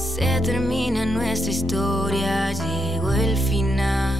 Se termina nuestra historia, llegó el final.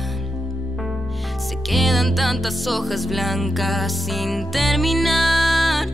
Se quedan tantas hojas blancas sin terminar.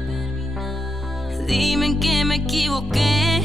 Dime en qué me equivoqué,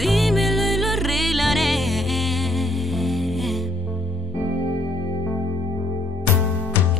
dímelo y lo arreglaré.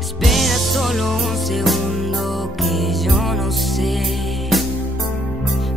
Espera solo un segundo que yo no sé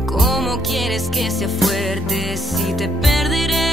cómo quieres que se si te perderé.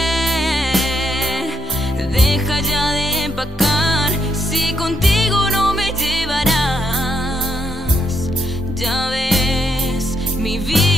Deja ya de empacar, si contigo no me llevarás. Ya ves, mi vida.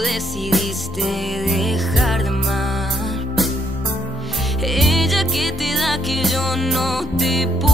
decidiste dejar de amar. Ella que te da que yo no te puedo.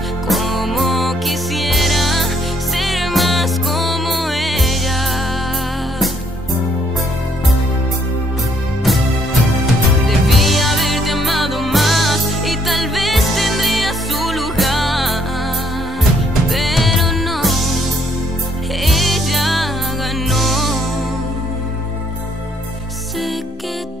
music it